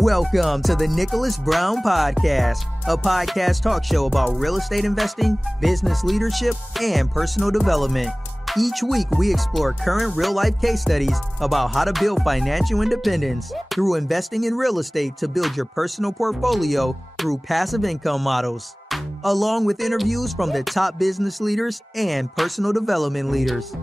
Welcome to the Nicholas Brown Podcast, a podcast talk show about real estate investing, business leadership, and personal development. Each week, we explore current real life case studies about how to build financial independence through investing in real estate to build your personal portfolio through passive income models, along with interviews from the top business leaders and personal development leaders.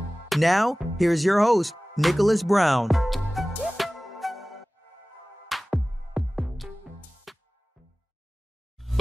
Now, here's your host, Nicholas Brown.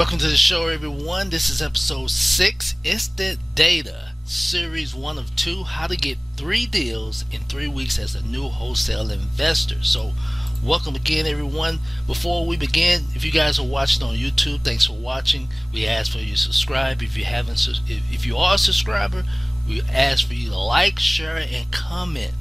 Welcome to the show, everyone. This is episode six Instant Data, series one of two How to Get Three Deals in Three Weeks as a New Wholesale Investor. So, welcome again, everyone. Before we begin, if you guys are watching on YouTube, thanks for watching. We ask for you to subscribe. If you haven't, if you are a subscriber, we ask for you to like, share, and comment.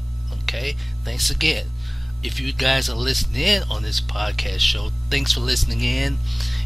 Okay, thanks again. If you guys are listening in on this podcast show, thanks for listening in.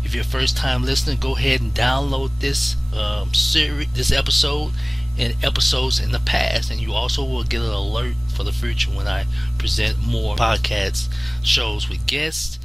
If you're first time listening, go ahead and download this um, series, this episode, and episodes in the past, and you also will get an alert for the future when I present more podcast shows with guests,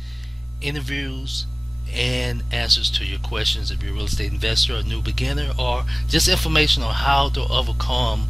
interviews, and answers to your questions if you're a real estate investor, a new beginner, or just information on how to overcome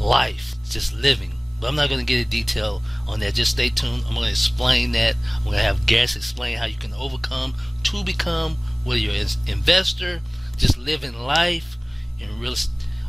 life, just living but I'm not going to get into detail on that. Just stay tuned. I'm going to explain that. I'm going to have guests explain how you can overcome to become, whether you're an investor, just living life, in real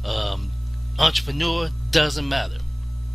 um, entrepreneur, doesn't matter.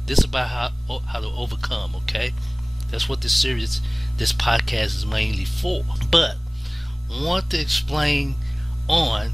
This is about how how to overcome. Okay, that's what this series, this podcast is mainly for. But want to explain on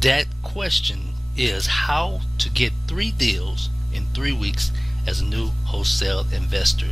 that question is how to get three deals in three weeks as a new wholesale investor.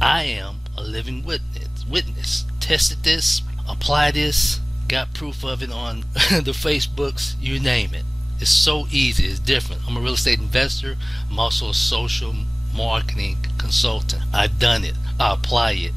I am a living witness. Witness tested this, applied this, got proof of it on the Facebooks, you name it. It's so easy. It's different. I'm a real estate investor. I'm also a social marketing consultant. I've done it. I apply it.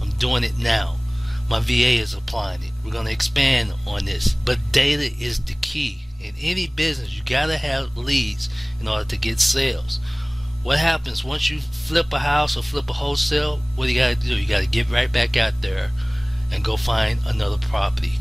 I'm doing it now. My VA is applying it. We're going to expand on this. But data is the key. In any business, you got to have leads in order to get sales what happens once you flip a house or flip a wholesale? What do you got to do? You got to get right back out there and go find another property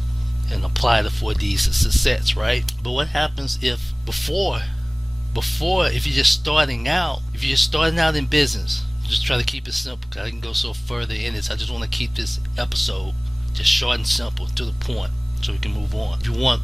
and apply the four D's of success, right? But what happens if before, before, if you're just starting out, if you're just starting out in business, just try to keep it simple. Cause I can go so further in this. I just want to keep this episode just short and simple to the point, so we can move on. If you want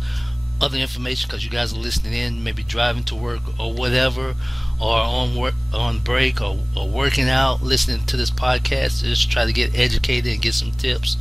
other information because you guys are listening in, maybe driving to work or whatever, or on work on break or, or working out, listening to this podcast, just try to get educated and get some tips.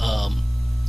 Um,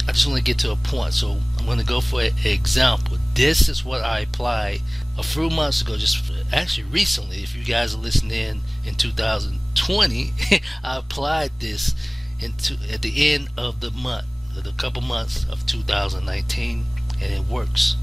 I just want to get to a point, so I'm going to go for an example. This is what I applied a few months ago, just actually recently. If you guys are listening in in 2020, I applied this into at the end of the month, the couple months of 2019 and it works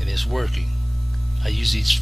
and it's working. I use these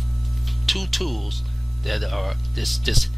two tools that are this this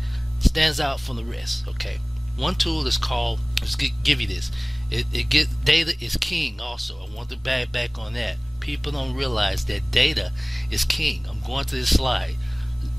stands out from the rest okay? One tool is called let's give you this. It, it get data is king also. I want to back back on that. People don't realize that data is king. I'm going to this slide.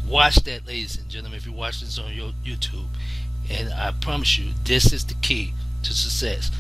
Watch that ladies and gentlemen if you watch this on your YouTube. And I promise you this is the key to success.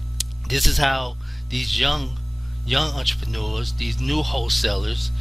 This is how these young young entrepreneurs, these new wholesalers,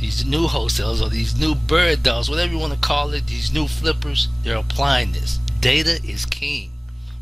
these new wholesalers or these new bird dogs, whatever you want to call it, these new flippers, they're applying this. Data is king.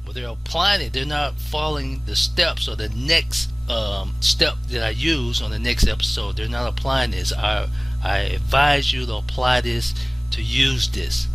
But they're applying it, they're not following the steps or the next um, step that I use on the next episode. They're not applying this. I, I advise you to apply this, to use this.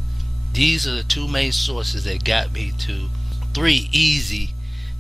These are the two main sources that got me to three easy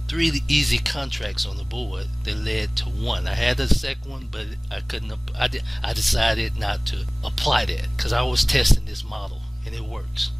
three easy contracts on the board that led to one. I had the second one, but I couldn't. I did, I decided not to apply that because I was testing this model and it works.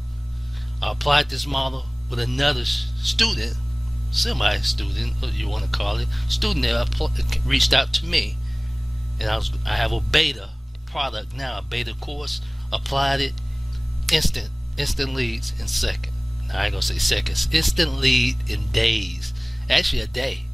I applied this model with another student, semi-student, you want to call it, student that reached out to me, and I was I have a beta product now, a beta course. Applied it, instant, instant leads in second. Now I ain't gonna say seconds, instant lead in days actually a day.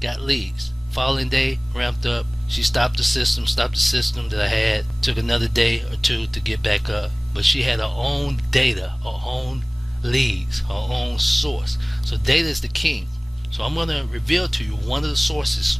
Got leads. Following day, ramped up. She stopped the system, stopped the system that I had. Took another day or two to get back up. But she had her own data, her own leads, her own source. So data is the king. So I'm going to reveal to you one of the sources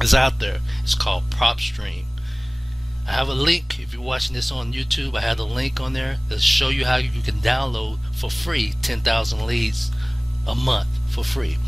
is out there. It's called PropStream. I have a link if you're watching this on YouTube. I have a link on there that show you how you can download for free 10,000 leads a month for free.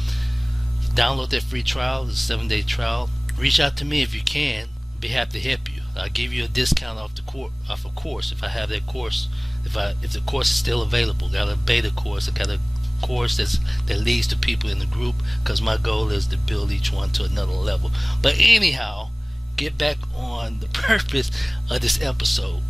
Download that free trial, the seven day trial. Reach out to me if you can. Be happy to help you. I'll give you a discount off the course, off a course if I have that course. If I if the course is still available, got a beta course. I got a course that's that leads to people in the group because my goal is to build each one to another level. But anyhow, get back on the purpose of this episode.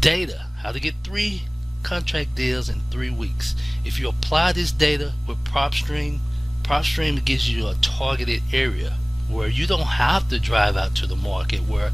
Data, how to get three contract deals in three weeks. If you apply this data with PropStream, PropStream gives you a targeted area where you don't have to drive out to the market where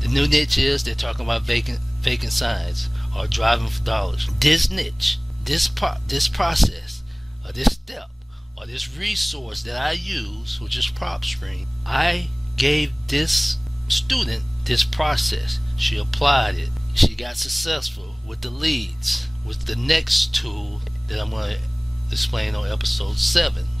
the new niche is they're talking about vacant vacant signs or driving for dollars. This niche, this pro- this process, or this step, or this resource that I use, which is PropStream, I gave this student this process. She applied it. She got successful with the leads. With the next tool that I'm going to explain on episode 7,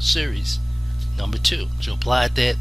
series number 2. She applied that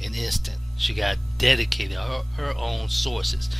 in instant. She got dedicated her, her own sources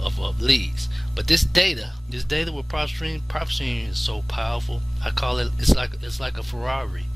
of, of leads. But this data, this data with PropStream, PropStream is so powerful. I call it it's like it's like a Ferrari.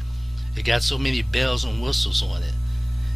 It got so many bells and whistles on it.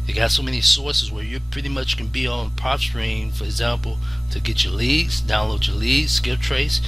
It got so many sources where you pretty much can be on PropStream, for example, to get your leads, download your leads, skip trace.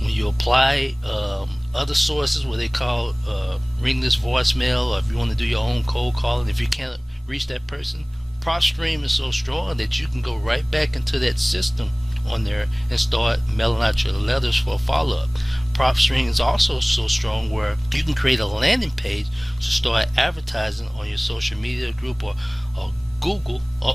When you apply um, other sources, what they call uh, ringless voicemail, or if you want to do your own cold calling, if you can't reach that person, PropStream is so strong that you can go right back into that system on there and start mailing out your letters for a follow-up. PropStream is also so strong where you can create a landing page to start advertising on your social media group or, or Google or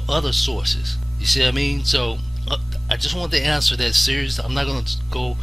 other sources. You see what I mean? So uh, I just want to answer that series. I'm not going to go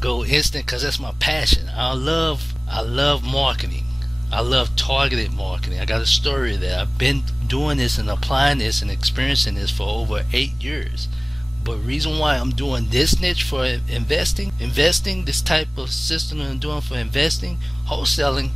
go instant because that's my passion. I love I love marketing. I love targeted marketing. I got a story that I've been doing this and applying this and experiencing this for over eight years. But reason why I'm doing this niche for investing, investing, this type of system I'm doing for investing, wholesaling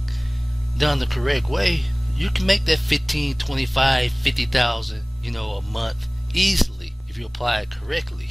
done the correct way, you can make that 15, 25, 50,000, you know, a month easily if you apply it correctly,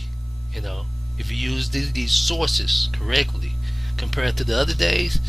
you know, if you use these, these sources correctly compared to the other days,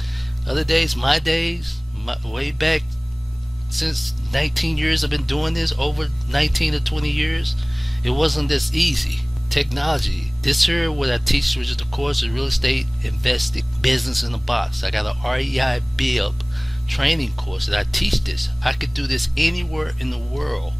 other days, my days, my, way back since 19 years I've been doing this, over 19 to 20 years, it wasn't this easy technology. This here, what I teach, which is the course of real estate investing, business in a box. I got a REI build training course that I teach this. I could do this anywhere in the world.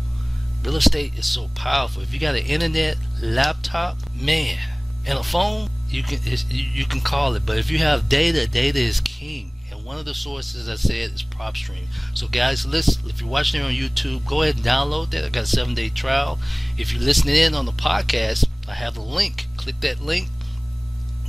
Real estate is so powerful. If you got an internet, laptop, man, and a phone, you can you can call it. But if you have data, data is king and one of the sources I said is PropStream. So guys, listen, if you're watching it on YouTube, go ahead and download that. I got a seven day trial. If you're listening in on the podcast, I have a link. Click that link.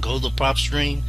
Go to PropStream.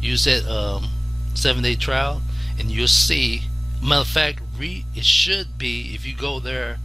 Use that um, seven day trial, and you'll see. Matter of fact, it should be if you go there,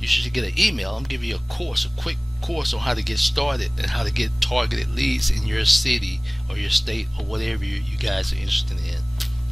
you should get an email. I'm giving you a course, a quick course on how to get started and how to get targeted leads in your city or your state or whatever you, you guys are interested in.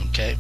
Okay.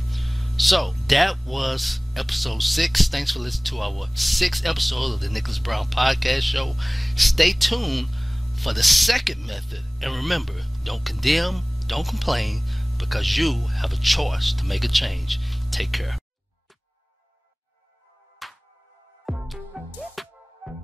So that was episode six. Thanks for listening to our sixth episode of the Nicholas Brown Podcast Show. Stay tuned for the second method. And remember, don't condemn, don't complain, because you have a choice to make a change. Take care.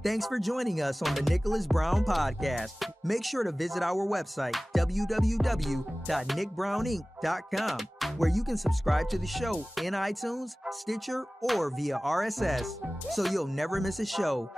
Thanks for joining us on the Nicholas Brown Podcast. Make sure to visit our website, www.nickbrowninc.com, where you can subscribe to the show in iTunes, Stitcher, or via RSS, so you'll never miss a show.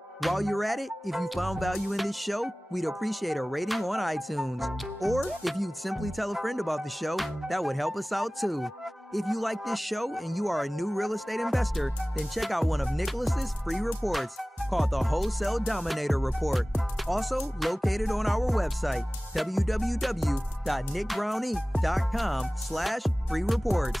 While you're at it, if you found value in this show, we'd appreciate a rating on iTunes. Or if you'd simply tell a friend about the show, that would help us out too. If you like this show and you are a new real estate investor, then check out one of Nicholas's free reports called the Wholesale Dominator Report, also located on our website, www.nickbrowninc.com slash free reports.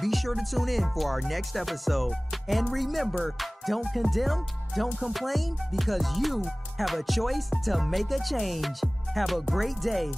Be sure to tune in for our next episode. And remember, don't condemn, don't complain, because you have a choice to make a change. Have a great day.